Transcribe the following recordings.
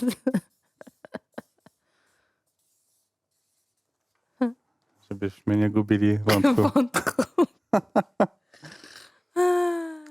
Żebyśmy nie gubili wątku. Wątku.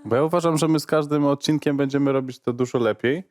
Bo ja uważam, że my z każdym odcinkiem będziemy robić to dużo lepiej,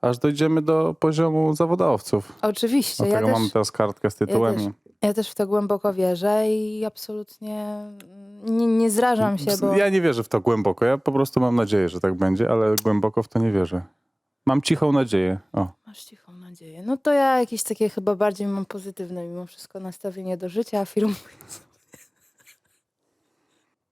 aż dojdziemy do poziomu zawodowców. Oczywiście. Ja Dlatego też, mamy teraz kartkę z tytułami. ja też w to głęboko wierzę i absolutnie nie, nie zrażam się, bo... Ja nie wierzę w to głęboko. Ja po prostu mam nadzieję, że tak będzie, ale głęboko w to nie wierzę. Mam cichą nadzieję. O. Masz cichą nadzieję. No to ja jakieś takie chyba bardziej mam pozytywne mimo wszystko nastawienie do życia, afirmuję sobie.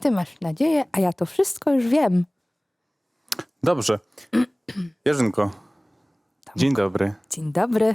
Ty masz nadzieję, a ja to wszystko już wiem. Dobrze. Jerzynko, dzień dobry. Dzień dobry.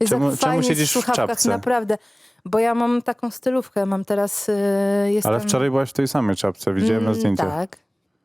Jest Czemu- tak czemu fajnie siedzisz w w słuchawkach, czapce? naprawdę. Bo ja mam taką stylówkę, mam teraz... Yy, jestem... Ale wczoraj byłaś w tej samej czapce, widziałem na Mm, zdjęciach. Tak.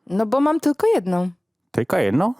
No bo mam tylko jedną. Tylko jedno?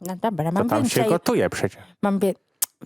No dobra, To mam tam więcej. się gotuje przecież. Mam wie...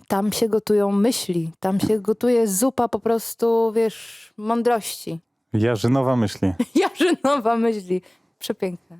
Tam się gotują myśli, tam się gotuje zupa po prostu, wiesz, mądrości. Jarzynowa myśli. Jarzynowa myśli. Przepiękne.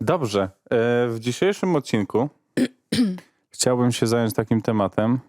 Dobrze. E, W dzisiejszym odcinku chciałbym się zająć takim tematem,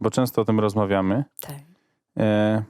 bo często o tym rozmawiamy. Tak. E,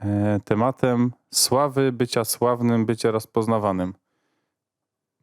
e, Tematem sławy, bycia sławnym, bycia rozpoznawanym.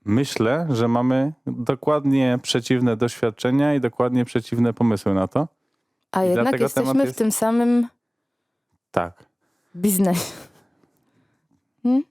Myślę, że mamy dokładnie przeciwne doświadczenia i dokładnie przeciwne pomysły na to. A I jednak jesteśmy w jest- tym samym Tak. biznesie.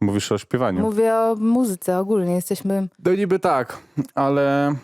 Mówisz o śpiewaniu. Mówię o muzyce ogólnie. Jesteśmy... No niby tak, ale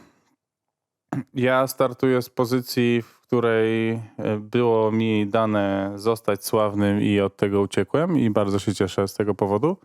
ja startuję z pozycji, w której e, było mi dane zostać sławnym i od tego uciekłem i bardzo się cieszę z tego powodu.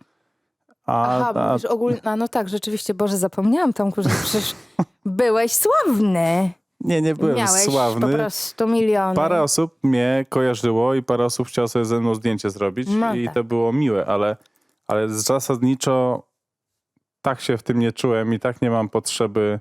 A, Aha, a, mówisz ogólnie... A no tak, rzeczywiście, Boże, zapomniałam Tomku, że przecież byłeś sławny. nie, nie byłem Miałeś po sławny. prostu miliony. Parę osób mnie kojarzyło i parę osób chciało sobie ze mną zdjęcie zrobić No i tak. to było miłe, ale, ale zasadniczo tak się w tym nie czułem i tak nie mam potrzeby,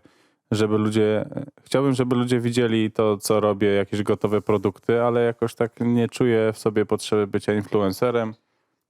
żeby ludzie... Chciałbym, żeby ludzie widzieli to, co robię, jakieś gotowe produkty, ale jakoś tak nie czuję w sobie potrzeby bycia influencerem.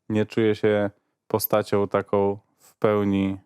Nie czuję się postacią taką w pełni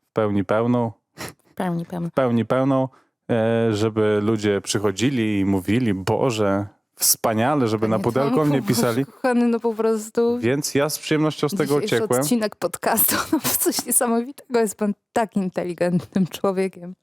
w pełni pełną Pełni, pełni. pełni pełną, e, żeby ludzie przychodzili i mówili, Boże, wspaniale, żeby na pudelku o mnie Tomku, pisali. Kochany, no po prostu... Więc ja z przyjemnością z tego Dzisiejszy uciekłem. odcinek podcastu, no coś niesamowitego. Jest pan tak inteligentnym człowiekiem.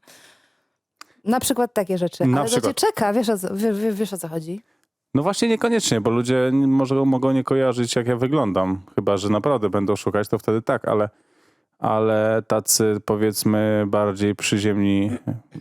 Na przykład takie rzeczy. Na Ale przykład. to cię czeka, wiesz o, wiesz, wiesz o co chodzi? No właśnie niekoniecznie, bo ludzie może mogą nie kojarzyć, jak ja wyglądam. Chyba, że naprawdę będą szukać, to wtedy tak, ale, ale tacy powiedzmy bardziej przyziemni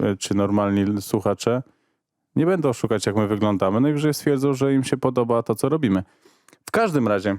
e, czy normalni słuchacze nie będą szukać, jak my wyglądamy. Najwyżej stwierdzą, że im się podoba to, co robimy. W każdym razie,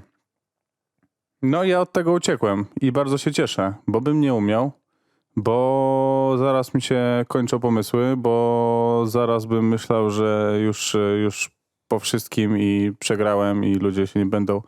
no ja od tego uciekłem i bardzo się cieszę, bo bym nie umiał, bo zaraz mi się kończą pomysły, bo zaraz bym myślał, że już, już po wszystkim i przegrałem i ludzie się nie będą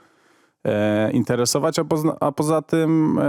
e, interesować, a, pozna, a poza tym e,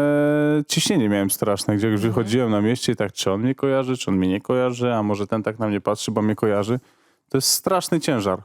ciśnienie miałem straszne, gdzie już Mhm. wychodziłem na mieście i tak, czy on mnie kojarzy, czy on mnie nie kojarzy, a może ten tak na mnie patrzy, bo mnie kojarzy. To jest straszny ciężar.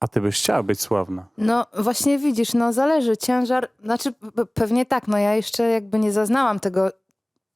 A ty byś chciała być sławna. No właśnie widzisz, no zależy. Ciężar, znaczy pe- pewnie tak, no ja jeszcze jakby nie zaznałam tego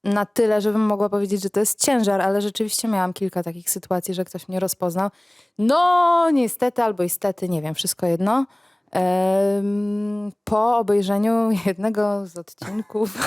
na tyle, żebym mogła powiedzieć, że to jest ciężar, ale rzeczywiście miałam kilka takich sytuacji, że ktoś mnie rozpoznał. No niestety albo istety, nie wiem, wszystko jedno. Em, po obejrzeniu jednego z odcinków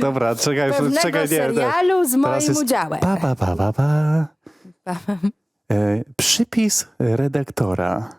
Dobra, czekaj, pewnego serialu z moim jest udziałem. Pa, pa, pa, pa, pa. E, przypis redaktora.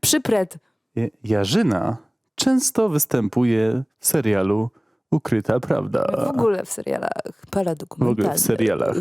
Przypret. Je- Jarzyna często występuje w serialu Ukryta Prawda. W ogóle w serialach W paradokumentalnych. ogóle w serialach.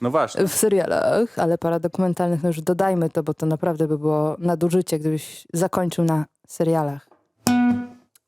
No właśnie. W serialach, ale paradokumentalnych, no już dodajmy to, bo to naprawdę by było nadużycie, gdybyś zakończył na serialach.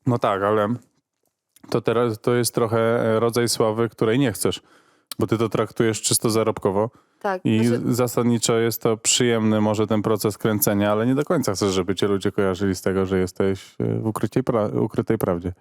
No tak, ale to teraz to jest trochę e, rodzaj sławy, której nie chcesz, bo ty to traktujesz czysto zarobkowo Tak. i znaczy, zasadniczo jest to przyjemny może ten proces kręcenia, ale nie do końca chcesz, żeby cię ludzie kojarzyli z tego, że jesteś e, w ukrytej, pra- ukrytej prawdzie.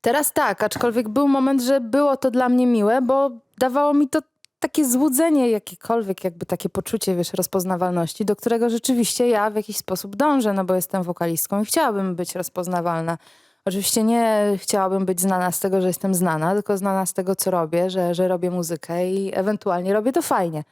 Teraz tak, aczkolwiek był moment, że było to dla mnie miłe, bo dawało mi to takie złudzenie, jakiekolwiek jakby takie poczucie, wiesz, rozpoznawalności, do którego rzeczywiście ja w jakiś sposób dążę, no bo jestem wokalistką i chciałabym być rozpoznawalna. Oczywiście nie chciałabym być znana z tego, że jestem znana, tylko znana z tego, co robię, że, że robię muzykę i ewentualnie robię to fajnie.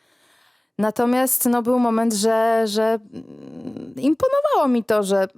Natomiast no, był moment, że, że mm, imponowało mi to, że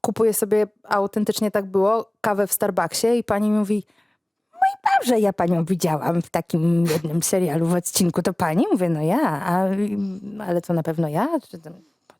kupuję sobie, autentycznie tak było, kawę w Starbucksie i pani mówi, mój Boże, ja panią widziałam w takim jednym serialu w odcinku, to pani? Mówię, no ja, a, ale to na pewno ja?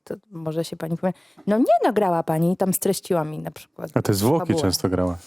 To może się pani powie, no nie, no grała pani i tam streściła mi na przykład. A ty zwłoki fabułę. często grała.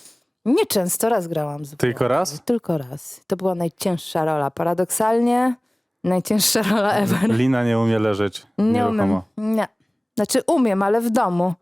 Nie często, raz grałam z Tylko raz? Tylko raz. To była najcięższa rola. Paradoksalnie najcięższa rola ever. Lina nie umie leżeć Nie nieruchomo. umiem. Nie. Znaczy umiem, ale w domu.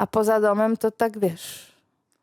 A poza domem to tak wiesz.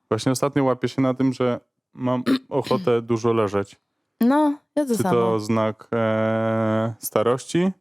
Właśnie ostatnio łapię się na tym, że mam ochotę dużo leżeć. No, ja to Czy samo. to znak e, starości?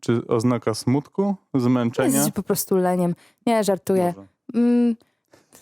Czy oznaka smutku, zmęczenia? Jesteś po prostu leniem. Nie, żartuję. Boże. Mm.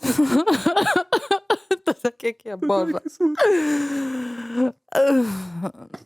to tak jak ja, Boże.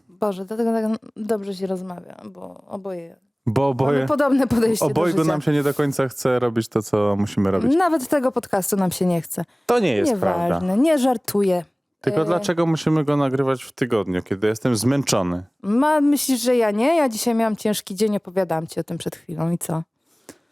Boże, dlatego tak dobrze się rozmawia, bo oboje Bo mamy oboje, podobne podejście do obojgu życia. nam się nie do końca chce robić to, co musimy robić. Nawet tego podcastu nam się nie chce. To nie jest prawda. Nieważne, nie żartuję. Tylko E, dlaczego musimy go nagrywać w tygodniu, kiedy jestem zmęczony? Ma, myślisz, że ja nie? Ja dzisiaj miałam ciężki dzień, opowiadałam ci o tym przed chwilą i co?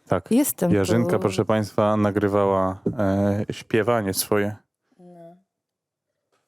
Tak. Jestem Jarzynka, tu. proszę Państwa, nagrywała e, śpiewanie swoje.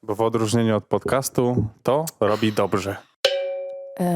Bo w odróżnieniu od podcastu to robi dobrze.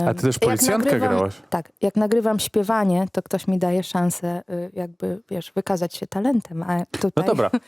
A ty też jak policjantkę nagrywam- grałaś. Tak, jak nagrywam śpiewanie, to ktoś mi daje szansę y, jakby, wiesz, wykazać się talentem, a tutaj... No dobra.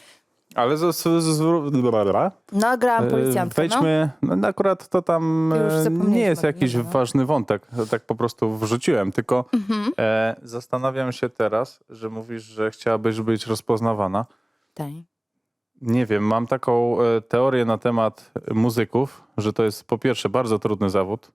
Ale z, z, z, dobra. No, grałam E, policjantkę, no. Wejdźmy, no. akurat to tam e, nie jest jakiś dobra. ważny wątek, tak po prostu wrzuciłem, tylko Mhm. e, zastanawiam się teraz, że mówisz, że chciałabyś być rozpoznawana. Tak. Nie wiem, mam taką e, teorię na temat muzyków, że to jest po pierwsze bardzo trudny zawód,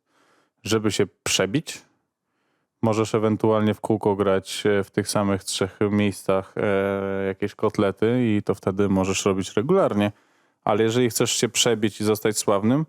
żeby się przebić. Możesz ewentualnie w kółko grać e, w tych samych trzech miejscach e, jakieś kotlety i to wtedy możesz robić regularnie. Ale jeżeli chcesz się przebić i zostać sławnym,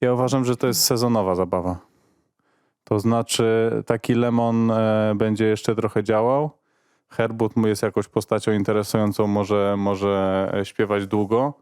ja uważam, że to jest sezonowa zabawa. To znaczy taki lemon e, będzie jeszcze trochę działał. Herbut mu jest jakąś postacią interesującą, może, może śpiewać długo.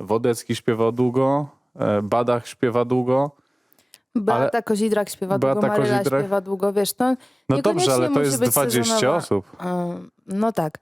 Wodecki śpiewa długo. Badach śpiewa długo. Beata Kozidrak śpiewa Beata długo, Maryla Kozidrak? śpiewa długo, wiesz, to No Niekoniecznie dobrze, ale to jest być 20 sezonowa. osób. No tak.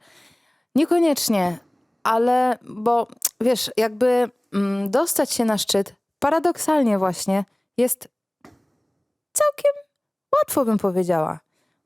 Niekoniecznie, ale bo wiesz, jakby mm, dostać się na szczyt, paradoksalnie właśnie, jest całkiem łatwo bym powiedziała.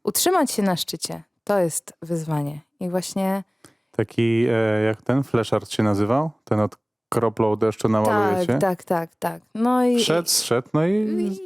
Utrzymać się na szczycie to jest wyzwanie. I właśnie Taki, e, jak ten fleszard się nazywał? Ten od kroplą deszczu namaluje tak, tak, tak, tak. No i, Wszedł, zszedł, no i,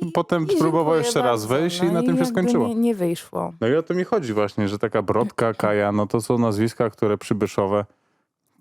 i- potem i spróbował dziękuję jeszcze raz bardzo. wejść no i na tym się jakby skończyło. Nie, nie wyszło. No i o to mi chodzi właśnie, że taka Brodka, Kaja, no to są nazwiska, które przybyszowe,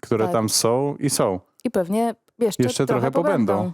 które Tak. tam są i są. I pewnie jeszcze, Jeszcze trochę pobędą.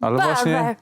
Ale właśnie,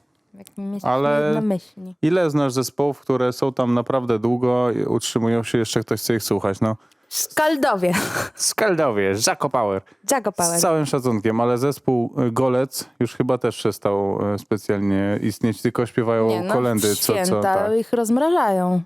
ale- na myśli. ile znasz zespołów, które są tam naprawdę długo i utrzymują się, jeszcze ktoś chce ich słuchać, no. Skaldowie. Skaldowie, Jaco Power. Jago Power. Z całym szacunkiem, ale zespół y, Golec już chyba też przestał y, specjalnie istnieć, tylko śpiewają Nie, no, kolendy, co, co tak. ich rozmrażają.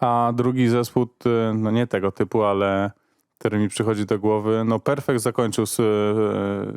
A drugi zespół, y, no nie tego typu, ale który mi przychodzi do głowy, no Perfekt zakończył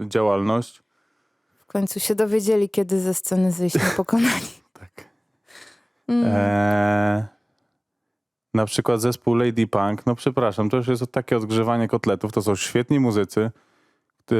działalność. W końcu się dowiedzieli, kiedy ze sceny zejść niepokonani. Tak. Mm. Eee, na przykład zespół Lady Punk, no przepraszam, to już jest takie odgrzewanie kotletów, to są świetni muzycy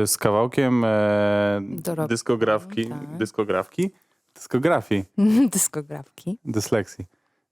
z kawałkiem e, dyskografki, tak. dyskografki, dyskografii, Dyskografki. dysleksji.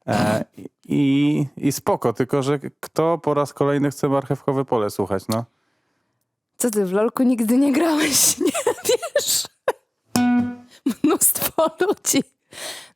E, i, I spoko, tylko że kto po raz kolejny chce marchewkowe pole słuchać, no? Co ty w lolku nigdy nie grałeś? Nie wiesz? Mnóstwo ludzi.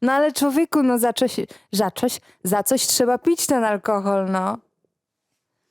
No ale człowieku, no za coś, za coś, za coś trzeba pić ten alkohol, no.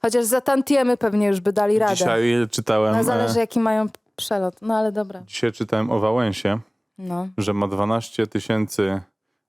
Chociaż za tantiemy pewnie już by dali radę. Dzisiaj czytałem, No zależy e, jaki mają przelot. No ale dobra. dzisiaj czytałem o Wałęsie, No. że ma 12 tysięcy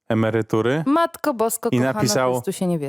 emerytury. Matko Bosko, I kochana napisał.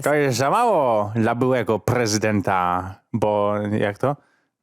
To jest za mało dla byłego prezydenta, bo jak to?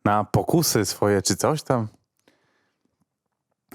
Na pokusy swoje czy coś tam.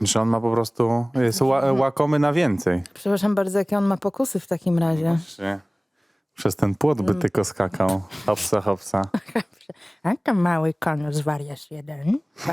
Że on ma po prostu, jest ła, łakomy na więcej. Przepraszam bardzo, jakie on ma pokusy w takim razie. Właśnie. Przez ten płot by tylko skakał. Hopsa, hopsa. A to mały konus warias jeden.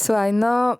Słuchaj, no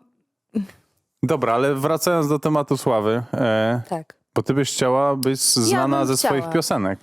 Dobra, ale wracając do tematu sławy, e, tak. bo ty byś chciała być znana bym ze swoich chciała. piosenek.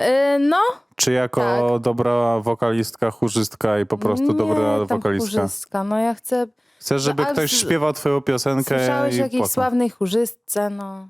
Yy, no, Czy jako Tak. dobra wokalistka, chórzystka i po prostu nie, dobra wokalistka? chórzystka. No ja chcę... Chcesz, żeby A ktoś śpiewał twoją piosenkę Słyszałeś i o jakiejś sławnej chórzystce, no...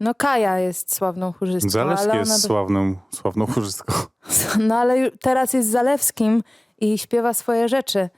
No Kaja jest sławną chórzystką, Zalewski ale jest do- sławną, sławną chórzystką. No ale teraz jest Zalewskim i śpiewa swoje rzeczy,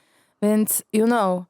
więc you know,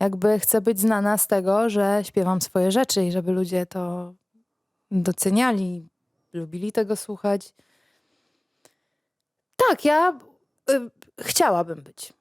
jakby chcę być znana z tego, że śpiewam swoje rzeczy i żeby ludzie to doceniali, lubili tego słuchać. Tak, ja y, chciałabym być.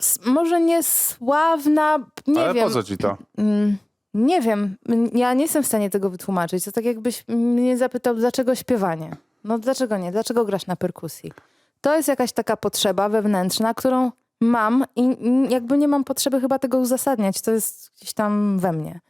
S- może nie sławna, nie ale wiem. po co ci to? Mm, Nie wiem, ja nie jestem w stanie tego wytłumaczyć. To tak jakbyś mnie zapytał, dlaczego śpiewanie? No dlaczego nie? Dlaczego grasz na perkusji? To jest jakaś taka potrzeba wewnętrzna, którą mam i jakby nie mam potrzeby chyba tego uzasadniać. To jest gdzieś tam we mnie.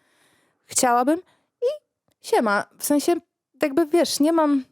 Chciałabym i siema. W sensie jakby wiesz, nie mam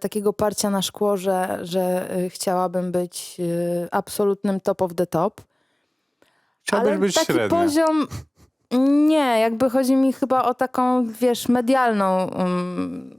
takiego parcia na szkło, że, że e, chciałabym być e, absolutnym top of the top. Chciałbyś Ale być taki średnia. poziom. Nie, jakby chodzi mi chyba o taką, wiesz, medialną um,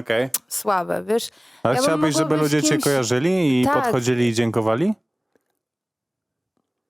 Okej. sławę, wiesz. Ale Ja chciałabyś, żeby ludzie cię kimś- kojarzyli i Tak. podchodzili i dziękowali?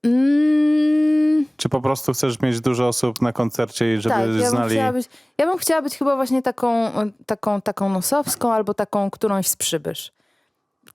Mm, Czy po prostu chcesz mieć dużo osób na koncercie i żeby tak, ja znali... być, ja bym chciała być chyba właśnie taką, taką, taką nosowską albo taką którąś z przybysz.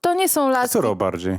To nie są laski. Którą bardziej?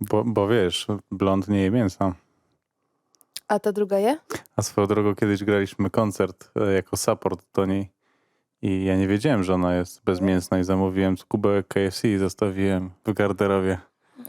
Bo, bo wiesz, blond nie je mięsa. A ta druga je? A swoją drogą kiedyś graliśmy koncert e, jako support do niej i ja nie wiedziałem, że ona jest bezmięsna i zamówiłem kubełek KFC i zostawiłem w garderobie.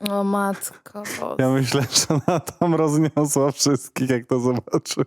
O matko. Ja myślę, że ona tam rozniosła wszystkich, jak to zobaczy.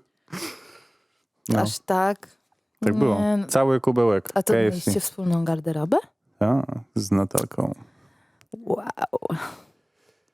No, Aż tak. tak było. Nie, no. Cały kubełek A to KFC. mieliście wspólną garderobę? A, z Natalką. Wow.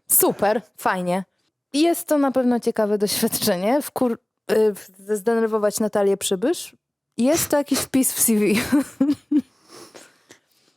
Super, fajnie. Jest to na pewno ciekawe doświadczenie. Wkur... y, zdenerwować Natalię Przybysz. Jest to jakiś wpis w CV.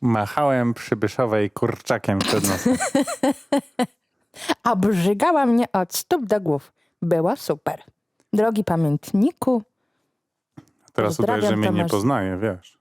Machałem przybyszowej kurczakiem przed nosem. Obrzygała mnie od stóp do głów. Było super. Drogi pamiętniku. Teraz udaje, że mnie nie poznaje, wiesz.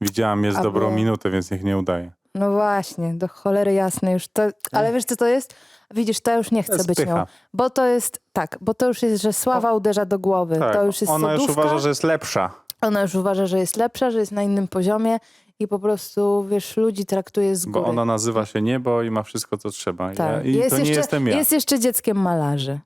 Widziałam je z dobrą minutę, więc niech nie udaje. No właśnie, do cholery jasne już to. Ale wiesz co to jest? Widzisz, to już nie chcę być pycha. nią. Bo to jest, tak, bo to już jest, że sława uderza do głowy. Tak, To już jest ona już sodówka. uważa, że jest lepsza. Ona już uważa, że jest lepsza, że jest na innym poziomie i po prostu, wiesz, ludzi traktuje z góry. Bo ona nazywa się Niebo i ma wszystko, co trzeba. I, ja, tak. i jest to jeszcze, nie jestem ja. Jest jeszcze dzieckiem malarzy.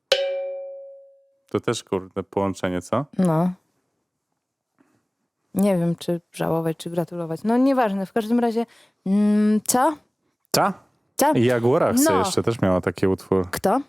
To też kurde połączenie, co? No. Nie wiem, czy żałować, czy gratulować. No nieważne, w każdym razie. Mm, co? Ta? Co? I Jaguara chce No. jeszcze, też miała taki utwór. Kto?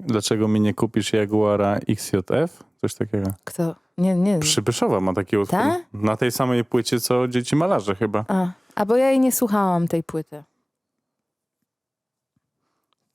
Dlaczego mi nie kupisz Jaguara XJF? Coś takiego. Kto? Nie, nie. Przybyszowa ma taki utwór. Ta? Na tej samej płycie, co Dzieci Malarze chyba. A, a bo ja jej nie słuchałam tej płyty.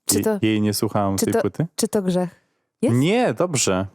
Czy to, Jej nie słuchałam czy tej to- płyty? czy to grzech? Jest? Nie, dobrze.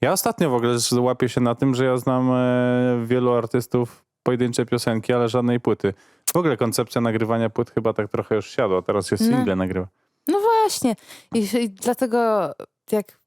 Ja ostatnio w ogóle łapię się na tym, że ja znam e, wielu artystów pojedyncze piosenki, ale żadnej płyty. W ogóle koncepcja nagrywania płyt chyba tak trochę już siadła. Teraz się No. single nagrywa. No właśnie. I, i dlatego jak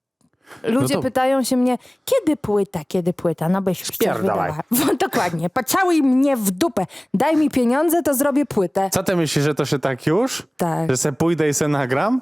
ludzie to- pytają się mnie, Kiedy płyta, kiedy płyta? No byś wydała. Dokładnie. Pocałuj mnie w dupę. daj mi pieniądze, to zrobię płytę. Co ty myślisz, że to się tak już? Tak, Że se pójdę i se nagram?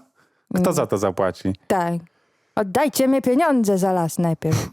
Kto Mm. za to zapłaci? tak. Oddajcie mi pieniądze za las najpierw.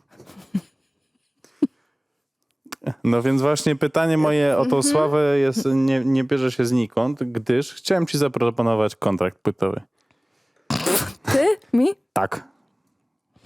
No więc właśnie pytanie moje o Mhm. tą sławę jest, nie, nie bierze się znikąd, gdyż chciałem ci zaproponować kontrakt płytowy. Ty? Mi? Tak.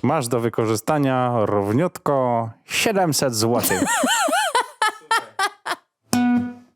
Masz do wykorzystania równiutko 700 zł.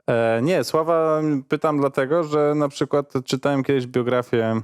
e, nie, Sława pytam dlatego, że na przykład czytałem kiedyś biografię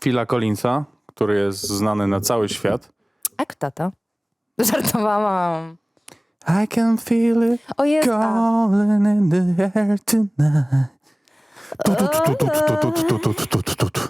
Phila Collinsa, który jest znany na cały świat. A kto to? Żartowałam. I can feel it O jest. Calling in the air tonight. Tu, tu, tu, tu, tu, tu, tu, tu, tu, tu, tu, tu, tu.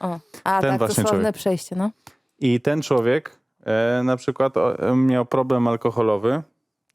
o. A Ten tak, to właśnie człowiek. przejście, no. I ten człowiek e, na przykład o, miał problem alkoholowy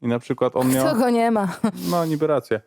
i na przykład on miał... Kto go nie ma? No, niby rację.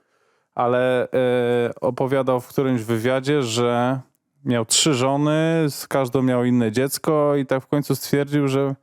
ale e, opowiadał w którymś wywiadzie, że miał trzy żony, z każdą miał inne dziecko i tak w końcu stwierdził, że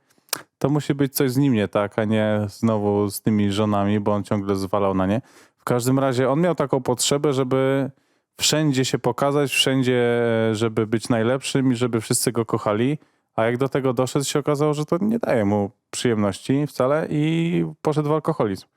to musi być coś z nim nie tak, a nie znowu z tymi żonami, bo on ciągle zwalał na nie. W każdym razie on miał taką potrzebę, żeby wszędzie się pokazać, wszędzie, żeby być najlepszym i żeby wszyscy go kochali. A jak do tego doszedł, się okazało, że to nie daje mu przyjemności wcale i poszedł w alkoholizm.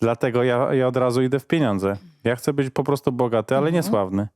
Dlatego ja, ja od razu idę w pieniądze. Ja chcę być po prostu bogaty, ale nie sławny.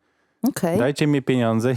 Okej. Dajcie mi pieniądze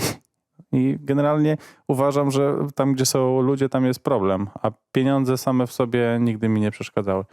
i generalnie uważam, że tam, gdzie są ludzie, tam jest problem, a pieniądze same w sobie nigdy mi nie przeszkadzały.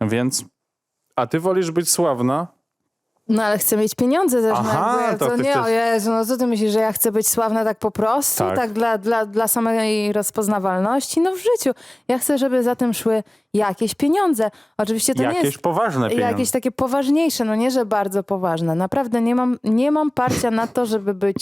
Więc, a ty wolisz być sławna? No ale chcę mieć pieniądze też. Aha, no, jakby, to nie, chcesz- o Jezu, no co ty myślisz, że ja chcę być sławna tak po prostu? Tak. Tak, dla, dla, dla samej rozpoznawalności? No w życiu. Ja chcę, żeby za tym szły jakieś pieniądze. Oczywiście to nie Jakieś jest poważne pieniądze. jakieś takie poważniejsze, no nie, że bardzo poważne. Naprawdę nie mam, nie mam parcia na to, żeby być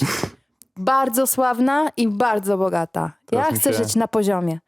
bardzo sławna i bardzo bogata. Teraz ja chcę się- żyć na poziomie.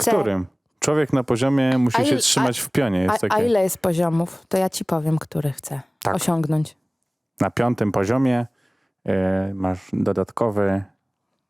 Chcę. Którym? Człowiek na poziomie musi A się trzymać w pionie. Jest A, a ile jest poziomów? To ja ci powiem, który chcę Tak. osiągnąć. Na piątym poziomie e, masz dodatkowy.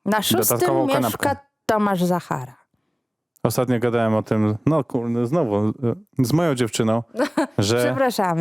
Na szóstym mieszka kanapkę. Tomasz Zachara. Ostatnio gadałem o tym, no kurde, znowu, z moją dziewczyną, że,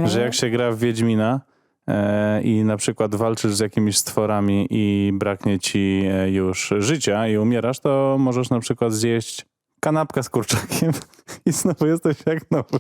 że jak się gra w Wiedźmina e, i na przykład walczysz z jakimiś stworami i braknie ci e, już życia i umierasz, to możesz na przykład zjeść kanapkę z kurczakiem i znowu jesteś jak nowy.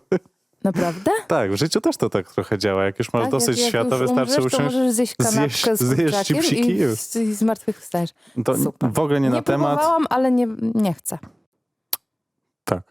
Naprawdę? Tak, w życiu też to tak trochę działa. Jak już masz Tak? dosyć jak, świata, jak już wystarczy umrzesz, to usiąść. możesz zjeść kanapkę zjeść- z zjeść i, i i zmartwychwstajesz. To Super. w ogóle nie, Nie na temat. próbowałam, ale nie, nie chcę. Tak.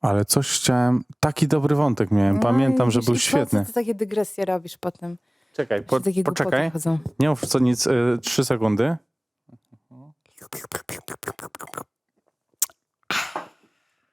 Ale coś chciałem. Taki dobry wątek miałem. Pamiętam, No że był świetny. Ty takie dygresje robisz potem. Czekaj, po, poczekaj. Nie mów co nic, y, trzy sekundy.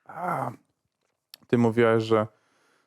A, Ty mówiłaś, że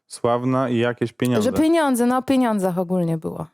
sławna i jakieś pieniądze. Że pieniądze, no o pieniądzach ogólnie było.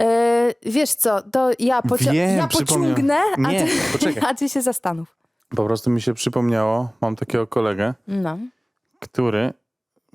E, wiesz co, to ja, Wiem, ja pociągnę, a Nie, ty, poczekaj. a ty się zastanów. Po prostu mi się przypomniało, mam takiego kolegę, No. który.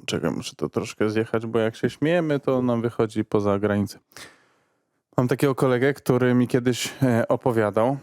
Czekaj, muszę to troszkę zjechać, bo jak się śmiejemy, to nam wychodzi poza granicę. Mam takiego kolegę, który mi kiedyś e, opowiadał,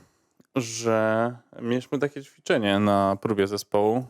że mieliśmy takie ćwiczenie na próbie zespołu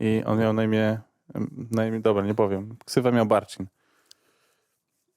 i on miał na imię, na imię dobra, nie powiem, ksywa miał Barcin.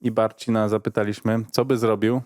I Barcina zapytaliśmy, co by zrobił,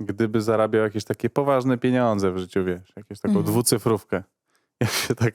gdyby zarabiał jakieś takie poważne pieniądze w życiu, wiesz, jakąś taką Mhm. dwucyfrówkę. Jak się tak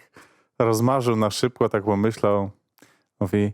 rozmarzył na szybko, tak pomyślał, mówi,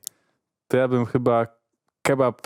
to ja bym chyba kebab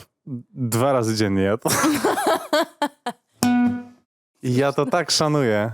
dwa razy dziennie jadł. I ja to tak szanuję.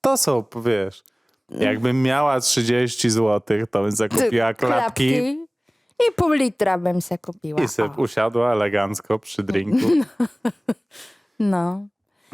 To są, wiesz, jakbym miała 30 zł, to bym zakupiła klapki I pół litra bym se kupiła. i O. usiadła elegancko przy drinku. No.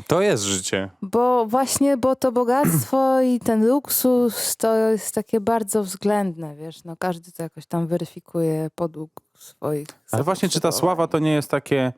To jest życie. Bo właśnie, bo to bogactwo i ten luksus to jest takie bardzo względne, wiesz, no każdy to jakoś tam weryfikuje podług swoich Ale właśnie, czy ta sława to nie jest takie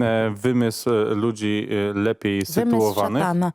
e, wymysł e, ludzi e, lepiej Wymysł sytuowanych? szatana.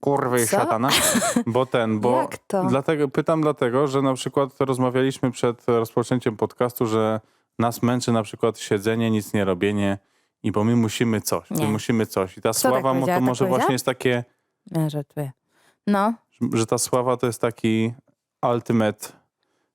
Kurwy i Co? szatana. Bo ten, bo Jak to? dlatego pytam dlatego, że na przykład rozmawialiśmy przed rozpoczęciem podcastu, że nas męczy na przykład siedzenie, nic nie robienie i bo my musimy coś, my Nie. musimy coś. I ta tak sława mo- to? Tak może powiedziała? właśnie jest takie, Ja żartuję. No, że ta sława to jest taki ultimate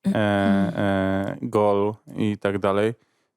e, e, goal i tak dalej,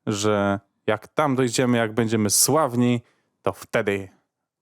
że jak tam dojdziemy, jak będziemy sławni, to wtedy.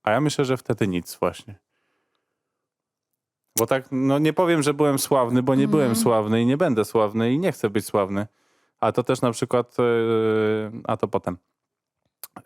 A ja myślę, że wtedy nic właśnie. Bo tak, no nie powiem, że byłem sławny, bo nie byłem sławny i nie będę sławny i nie chcę być sławny. A to też na przykład, e, a to potem.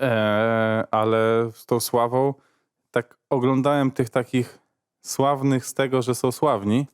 E, ale z tą sławą, tak oglądałem tych takich sławnych z tego, że są sławni,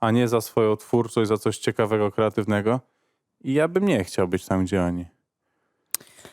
a nie za swoją twórczość, za coś ciekawego, kreatywnego. I ja bym nie chciał być tam, gdzie oni.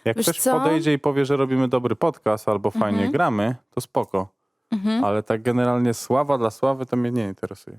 Jak Wiesz ktoś co? podejdzie i powie, że robimy dobry podcast albo fajnie Mhm. gramy, to spoko. Mhm. Ale tak generalnie sława dla sławy to mnie nie interesuje.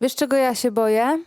wiesz czego ja się boję?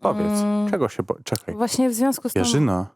Powiedz, Mm. czego się boisz? Czekaj. Właśnie w związku z tym... Jarzyna.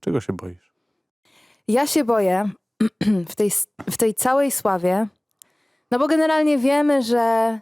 Czego się boisz? Ja się boję w tej, w tej całej sławie, no bo generalnie wiemy, że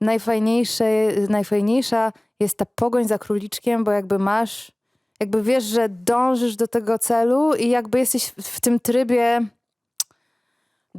najfajniejsze, najfajniejsza jest ta pogoń za króliczkiem, bo jakby masz jakby wiesz, że dążysz do tego celu i jakby jesteś w- w tym trybie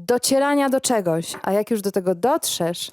docierania do czegoś, a jak już do tego dotrzesz,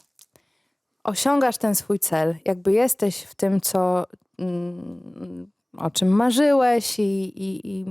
osiągasz ten swój cel, jakby jesteś w tym, co mm, o czym marzyłeś i, i, i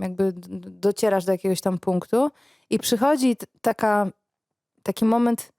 jakby docierasz do jakiegoś tam punktu i przychodzi taka, taki moment,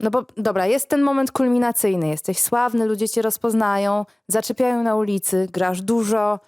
no bo dobra, jest ten moment kulminacyjny, jesteś sławny, ludzie cię rozpoznają, zaczepiają na ulicy, grasz dużo,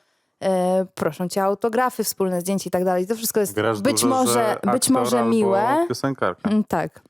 e, proszą cię o autografy, wspólne zdjęcie i tak dalej. To wszystko jest Grasz być dużo, może, że być może miłe. piosenkarka. Mm, Tak.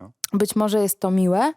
No. Być może jest to miłe.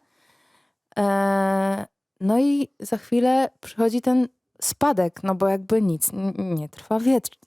E, no i za chwilę przychodzi ten spadek, no bo jakby nic nie trwa wietr-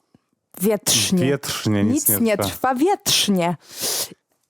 wietrznie. Wietrznie nic, nic nie trwa wietrznie.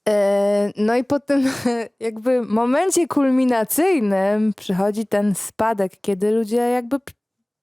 E, no i po tym jakby momencie kulminacyjnym przychodzi ten spadek, kiedy ludzie jakby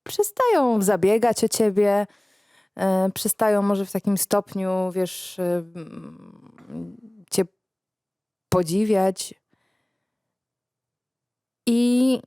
przestają zabiegać o ciebie, e, przestają może w takim stopniu, wiesz, e, mm, cię podziwiać. I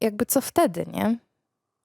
jakby co wtedy, nie?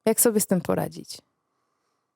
Jak sobie z tym poradzić?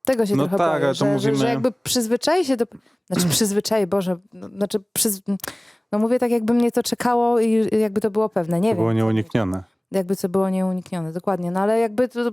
Tego się No trochę tak, boję, że, że, że mówimy- jakby przyzwyczai się do... Znaczy przyzwyczai, Boże, no, znaczy przyz... No mówię tak, jakby mnie to czekało i jakby to było pewne. Nie To wiem. było nieuniknione. Jakby to było nieuniknione, dokładnie. No ale jakby to...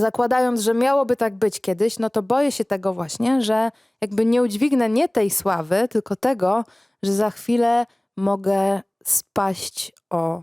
Zakładając, że miałoby tak być kiedyś, no to boję się tego właśnie, że jakby nie udźwignę nie tej sławy, tylko tego, że za chwilę mogę spaść o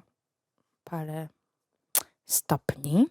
parę stopni.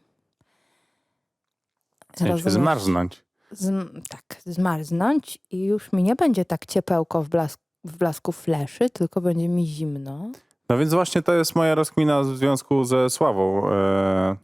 Zmarznąć. Zm- tak, zmarznąć i już mi nie będzie tak ciepełko w, blask- w blasku fleszy, tylko będzie mi zimno. No więc właśnie to jest moja rozkmina w związku ze Sławą. E,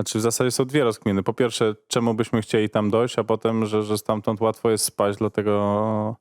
znaczy w zasadzie są dwie rozkminy. Po pierwsze, czemu byśmy chcieli tam dojść, a potem, że, że stamtąd łatwo jest spaść, dlatego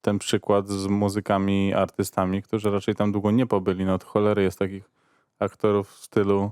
ten przykład z muzykami, artystami, którzy raczej tam długo nie pobyli. No cholery jest takich aktorów w stylu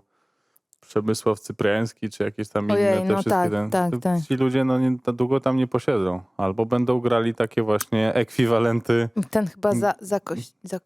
Przemysław Cypriański, czy jakieś tam Ojej, inne. Te no wszystkie tak, ten, tak, tak. Ci ludzie no, nie, długo tam nie posiedzą. Albo będą grali takie właśnie ekwiwalenty Ten chyba za, za, koś, za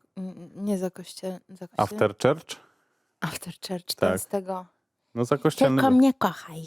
nie za kościel, za kościel. after church. After church, Tak. ten z tego. No za kościelny. Tylko mnie kochaj.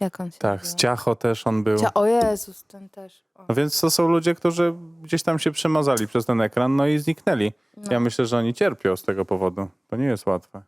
Jak on się Tak, z nazywa? Ciacho też on był. Cia- o Jezus, ten też. O. No więc to są ludzie, którzy gdzieś tam się przemazali przez ten ekran, no i zniknęli. No. Ja myślę, że oni cierpią z tego powodu. To nie jest łatwe.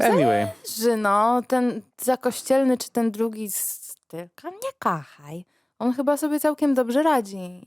Anyway, Że no, ten zakościelny czy ten drugi z tylko mnie kochaj. On chyba sobie całkiem dobrze radzi.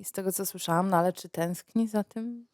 I z tego co słyszałam, no ale czy tęskni za tym?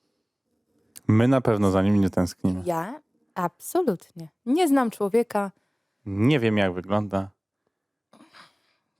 my na pewno za nim nie tęsknimy. Ja? Absolutnie. Nie znam człowieka. Nie wiem, jak wygląda.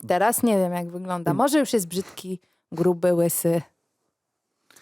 Teraz nie wiem, jak wygląda. Może już jest brzydki, gruby, łysy.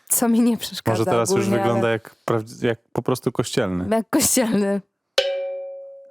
Co mi nie przeszkadza Może teraz już ogólnie, wygląda ale jak, prawdzi- jak po prostu kościelny. Jak kościelny.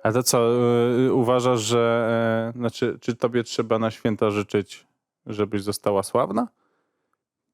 A to co, yy, uważasz, że... Yy, znaczy, czy tobie trzeba na święta życzyć, żebyś została sławna?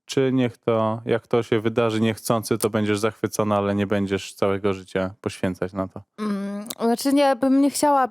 Czy niech to, jak to się wydarzy niechcący, to będziesz zachwycona, ale nie będziesz całego życia poświęcać na to? Mm, Znaczy nie, bym nie chciała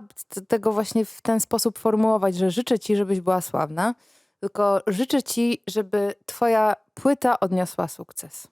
tego właśnie w ten sposób formułować, że życzę ci, żebyś była sławna, tylko życzę ci, żeby twoja płyta odniosła sukces.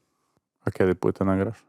A kiedy płytę nagrasz?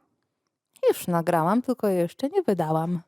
Już nagrałam, tylko jeszcze nie wydałam.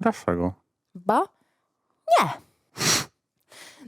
Dlaczego? Ba? Nie.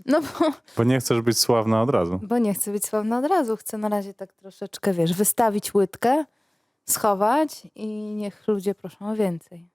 No bo, Bo nie chcesz być sławna od razu. bo nie chcę być sławna od razu. Chcę na razie tak troszeczkę, wiesz, wystawić łydkę, schować i niech ludzie proszą o więcej.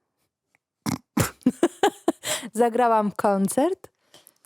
Zagrałam koncert,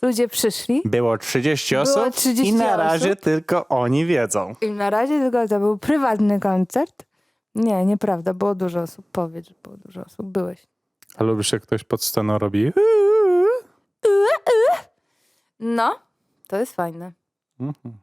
ludzie przyszli. Było 30 Było osób 30 i na razie osób. tylko oni wiedzą. I na razie tylko to był prywatny koncert. Nie, nieprawda, było dużo osób. Powiedz, że było dużo osób. Byłeś. A lubisz, jak ktoś pod sceną robi? No, to jest fajne. Mhm.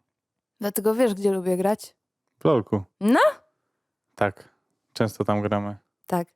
Dlatego wiesz, gdzie lubię grać? W lolku. No. Tak, często tam gramy. Tak.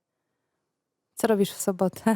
Co robisz w sobotę?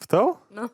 W to? No.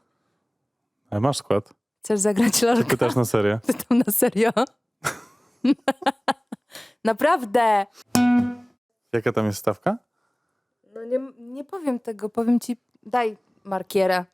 Ale masz skład. Chcesz zagrać Czy lalkę? pytasz na serio? Pytam na serio. Naprawdę. Jaka tam jest stawka? No nie, nie powiem tego. Powiem ci, daj markiera.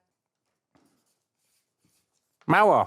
Mało.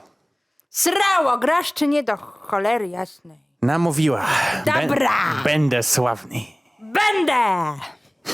Srało, grasz czy nie do cholery jasnej? Namówiła. Dobra. będę sławny. Będę!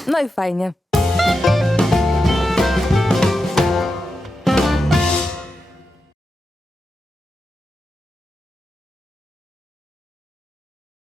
No i fajnie.